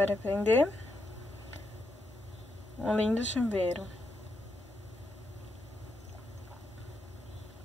Bora prender um lindo chuveiro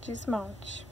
de esmalte.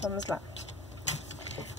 Vamos lá.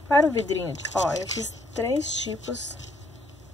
Para o vidrinho, de, ó, eu fiz três tipos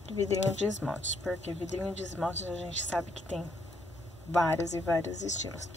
de vidrinho de esmalte, porque vidrinho de esmalte a gente sabe que tem vários e vários estilos.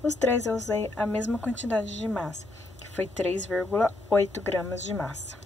Os três eu usei a mesma quantidade de massa, que foi 3,8 gramas de massa.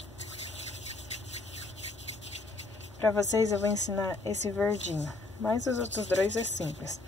Pra vocês eu vou ensinar esse verdinho, mas os outros dois é simples.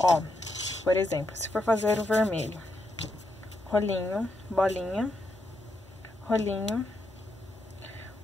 Ó, por exemplo, se for fazer o vermelho, rolinho, bolinha, rolinho,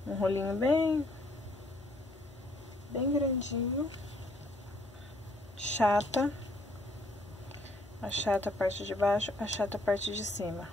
um rolinho bem, bem grandinho, chata, achata a parte de baixo, achata a parte de cima.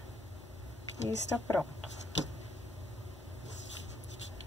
E está pronto.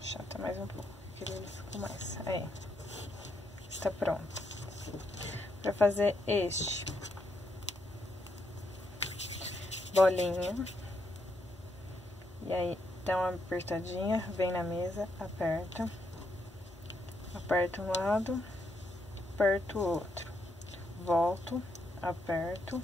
Chata mais um pouco ele ficou mais. Aí. Está pronto. Para fazer este. Bolinha. E aí, dá uma apertadinha, vem na mesa, aperta. Aperta um lado, aperta o outro. Volto, aperto,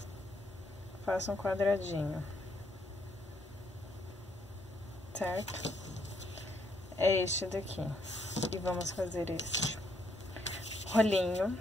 faço um quadradinho. Certo? É este daqui. E vamos fazer este. Rolinho.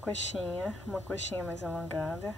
Coxinha, uma coxinha mais alongada.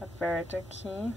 Aperto aqui.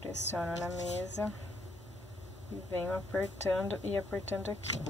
Pressiono na mesa. E venho apertando e apertando aqui.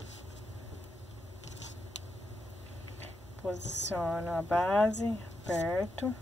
Posiciono a base, aperto.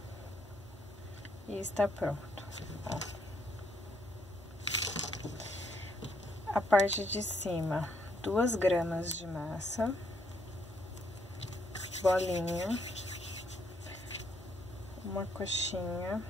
E está pronto. Ó. a parte de cima, duas gramas de massa, bolinha, uma coxinha,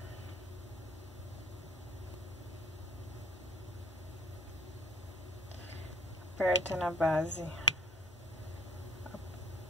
aperta na base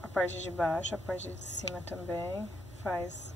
a parte de baixo, a parte de cima também, faz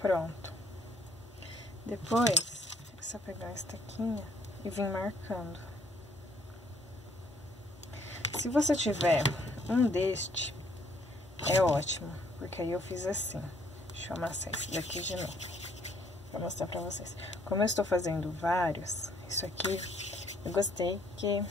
Pronto. Depois, é só pegar esse taquinho e vir marcando. Se você tiver um deste, é ótimo, porque aí eu fiz assim. Deixa eu amassar esse daqui de novo, pra mostrar pra vocês. Como eu estou fazendo vários, isso aqui, eu gostei que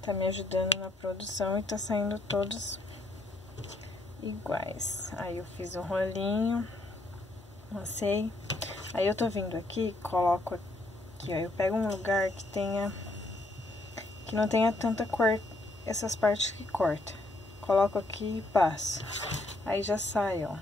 tá me ajudando na produção e tá saindo todos iguais. Aí eu fiz um rolinho lancei. Aí eu tô vindo aqui, coloco aqui, ó, eu pego um lugar que tenha, que não tenha tanta cor, essas partes que corta. Coloco aqui e passo. Aí já sai, ó.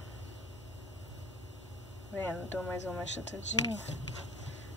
Vendo? Dou mais uma achatadinha.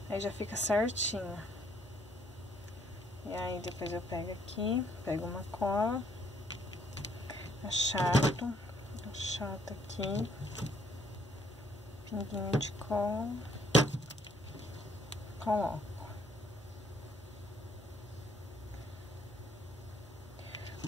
Aí já fica certinho. E aí depois eu pego aqui, pego uma cola, achato, achato aqui pinguinho de cola, coloco.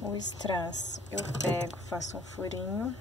O strass eu pego, faço um furinho,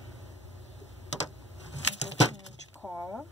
um pouquinho de cola.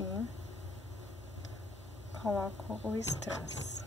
E coloco o strass.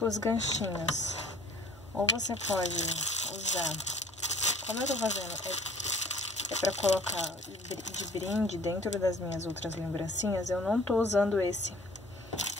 Os ganchinhos, ou você pode usar, como eu tô fazendo, é é pra colocar de brinde dentro das minhas outras lembrancinhas, eu não tô usando esse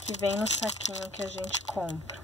que vem no saquinho que a gente compra.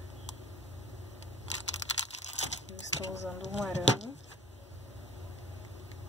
Eu estou usando um arame,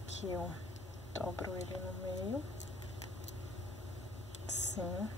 que eu dobro ele no meio, assim,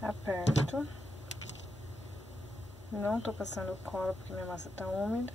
aperto, não tô passando cola porque minha massa tá úmida,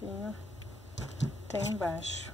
fio tem embaixo.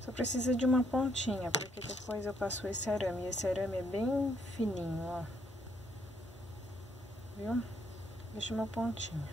Só precisa de uma pontinha, porque depois eu passo esse arame. Esse arame é bem fininho, ó. Viu? Deixa uma pontinha.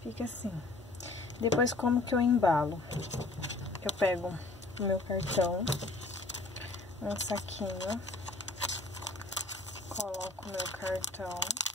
Fica assim. Depois, como que eu embalo? Eu pego o meu cartão, um saquinho, coloco o meu cartão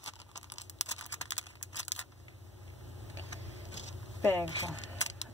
pego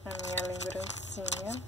a minha lembrancinha.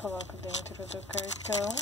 Coloco dentro do cartão.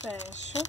Fecho.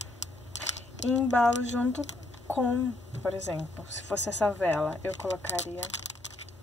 E embalo junto com, por exemplo, se fosse essa vela, eu colocaria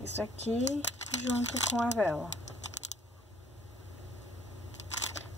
isso aqui junto com a vela.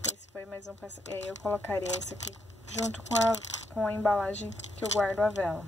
Esse foi mais um passo. E eu colocaria isso aqui junto com a, com a embalagem que eu guardo a vela.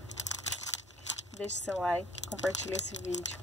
Deixe seu like, compartilhe esse vídeo.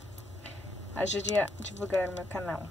Ajude a divulgar o meu canal.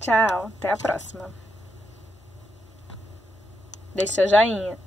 Tchau, até a próxima. Deixe seu joinha.